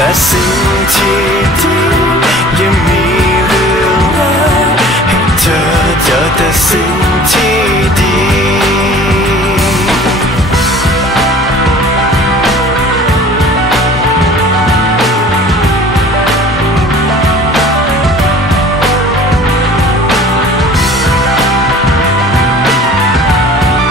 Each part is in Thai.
แต่สิ่งที่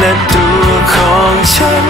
และตัวของฉัน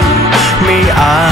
ไม่อาจ